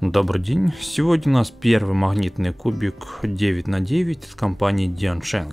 Добрый день. Сегодня у нас первый магнитный кубик 9 на 9 от компании Diansheng.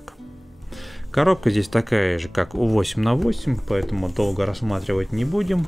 Коробка здесь такая же, как у 8 на 8, поэтому долго рассматривать не будем.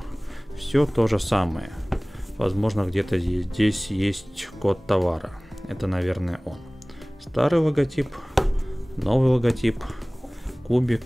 Все то же самое. Возможно, где-то здесь есть код товара. Это, наверное, он. Старый логотип, новый логотип, кубик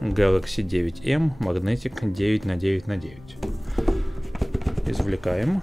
Galaxy 9M, магнетик 9 на 9 на 9. Извлекаем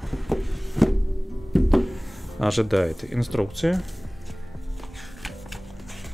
ожидает инструкция.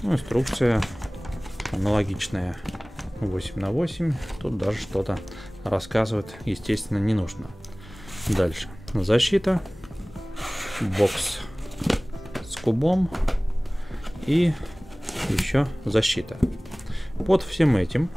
Ну, инструкция аналогичная 8 на 8. Тут даже что-то рассказывать, естественно, не нужно. Дальше. Защита. Бокс с кубом. И еще защита. Под всем этим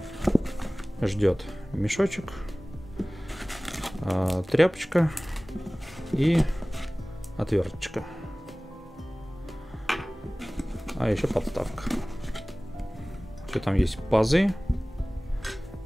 ждет мешочек, а, тряпочка и отверточка. А еще подставка. Все там есть пазы.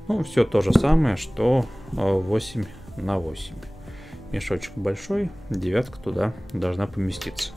Ну, все то же самое, что 8 а, на 8. Мешочек большой, девятка туда должна поместиться.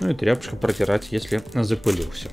Ну и тряпочка протирать, если запылился.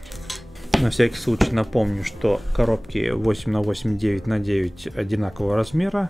На всякий случай напомню, что коробки 8 на 8, 9 на 9 одинакового размера.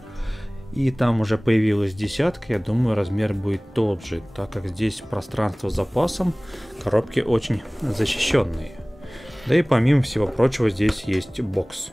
И там уже появилась десятка, я думаю размер будет тот же, так как здесь пространство с запасом, коробки очень защищенные. Да и помимо всего прочего здесь есть бокс.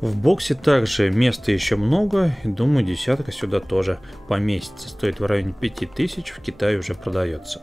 В боксе также места еще много, и думаю десятка сюда тоже поместится. Стоит в районе 5000, в Китае уже продается.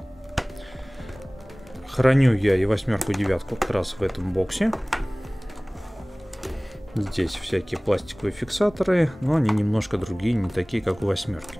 Храню я и восьмерку, и девятку как раз в этом боксе. Здесь всякие пластиковые фиксаторы, но они немножко другие, не такие, как у восьмерки.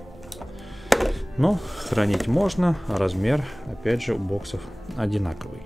Но хранить можно, а размер, опять же, у боксов одинаковый.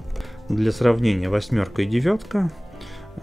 Для сравнения, восьмерка и девятка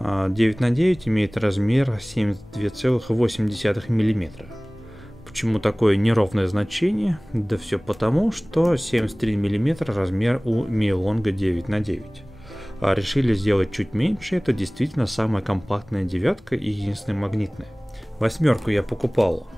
9 а, на 9 имеет размер 72,8 мм. Почему такое неровное значение? Да все потому, что 73 мм размер у Милонга 9 на 9 а решили сделать чуть меньше. Это действительно самая компактная девятка и единственная магнитная. Восьмерку я покупал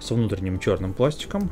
с внутренним черным пластиком.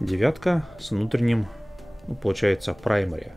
Девятка с внутренним, ну, получается, праймари,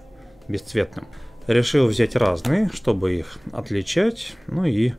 бесцветным. Решил взять разные, чтобы их отличать. Ну и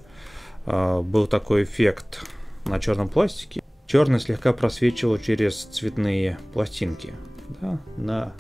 э, был такой эффект на черном пластике. Черный слегка просвечивал через цветные пластинки. Да, на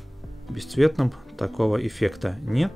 бесцветном такого эффекта нет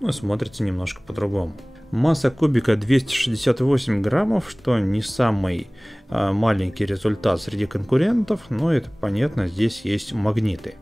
ну, смотрится немножко по-другому. Масса кубика 268 граммов, что не самый э, маленький результат среди конкурентов, но это понятно, здесь есть магниты.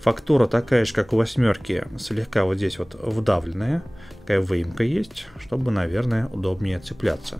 Фактура такая же, как у восьмерки, слегка вот здесь вот вдавленная, такая выемка есть, чтобы, наверное, удобнее цепляться.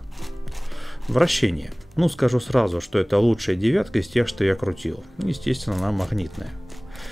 Вращение. Ну, скажу сразу, что это лучшая девятка из тех, что я крутил. Естественно, она магнитная.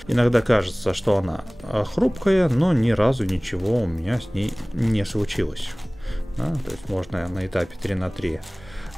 Иногда кажется, что она а, хрупкая, но ни разу ничего у меня с ней не случилось. Да, то есть можно на этапе 3 на 3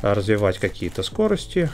развивать какие-то скорости.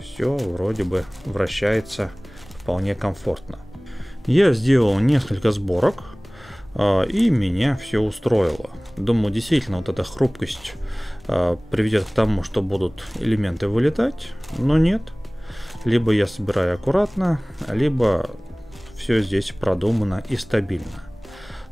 Все вроде бы вращается вполне комфортно. Я сделал несколько сборок, а, и меня все устроило. Думаю, действительно, вот эта хрупкость а, приведет к тому, что будут элементы вылетать, но нет. Либо я собираю аккуратно, либо все здесь продумано и стабильно.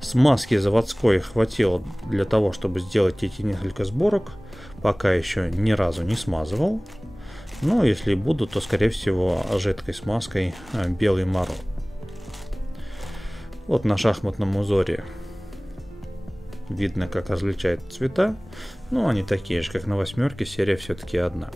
Смазки заводской хватило для того, чтобы сделать эти несколько сборок. Пока еще ни разу не смазывал. Но если буду, то скорее всего жидкой смазкой э, белый мороз. Вот на шахматном узоре видно, как различают цвета. Но они такие же, как на восьмерке, серия все-таки одна.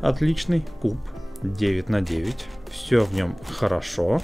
Отличный куб 9 на 9. Все в нем хорошо.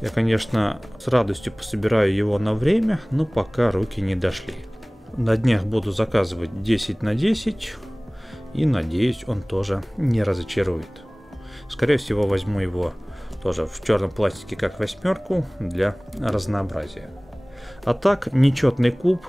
Я, конечно, с радостью пособираю его на время, но пока руки не дошли. На днях буду заказывать 10 на 10 и надеюсь он тоже не разочарует. Скорее всего возьму его тоже в черном пластике как восьмерку для разнообразия. А так, нечетный куб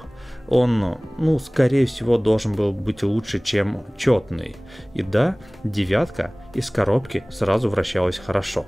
он, ну, скорее всего, должен был быть лучше, чем четный. И да, девятка из коробки сразу вращалась хорошо.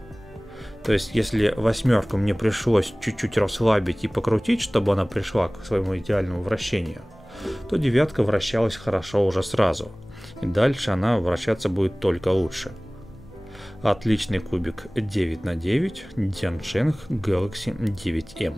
То есть, если восьмерку мне пришлось чуть-чуть расслабить и покрутить, чтобы она пришла к своему идеальному вращению, то девятка вращалась хорошо уже сразу. И дальше она вращаться будет только лучше. Отличный кубик 9 на 9 Diansheng Galaxy 9M.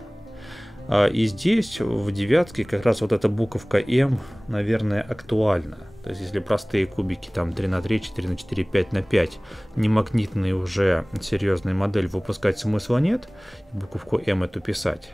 А, и здесь в девятке как раз вот эта буковка М, наверное, актуальна. То есть если простые кубики там 3 на 3, 4 на 4, 5 на 5, не магнитные уже серьезные модель выпускать смысла нет, буковку М эту писать,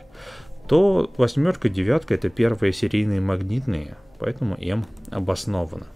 то восьмерка, девятка это первые серийные магнитные, поэтому М обосновано.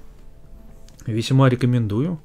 Весьма рекомендую.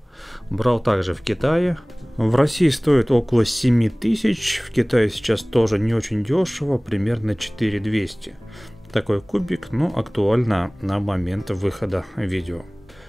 Брал также в Китае. В России стоит около 7 тысяч. В Китае сейчас тоже не очень дешево, примерно 4200. Такой кубик, но актуально на момент выхода видео.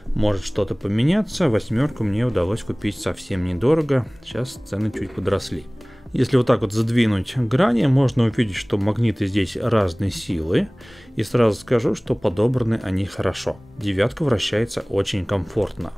Может что-то поменяться. Восьмерку мне удалось купить совсем недорого. Сейчас цены чуть подросли. Если вот так вот задвинуть грани, можно увидеть, что магниты здесь разной силы. И сразу скажу, что подобраны они хорошо. Девятка вращается очень комфортно.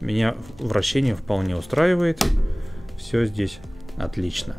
Меня вращение вполне устраивает. Все здесь отлично.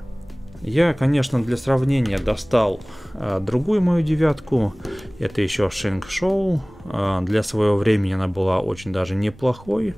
Я, конечно, для сравнения достал а, другую мою девятку. Это еще Sheng Show. А, для своего времени она была очень даже неплохой.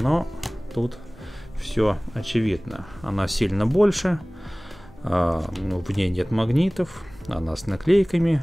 Но тут все очевидно. Она сильно больше. А, ну, в ней нет магнитов. Она с наклейками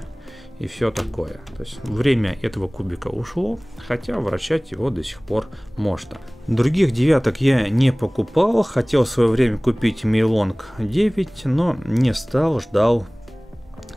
и все такое. То есть время этого кубика ушло, хотя вращать его до сих пор можно. Других девяток я не покупал, хотел в свое время купить Мейлонг 9, но не стал, ждал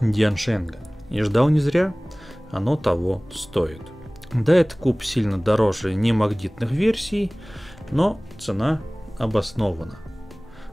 Дианшенга. И ждал не зря, оно того стоит. Да, этот куб сильно дороже не магнитных версий, но цена обоснована.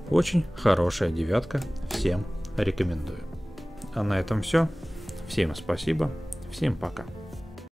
Очень хорошая девятка, всем рекомендую. А на этом все. Всем спасибо, всем пока.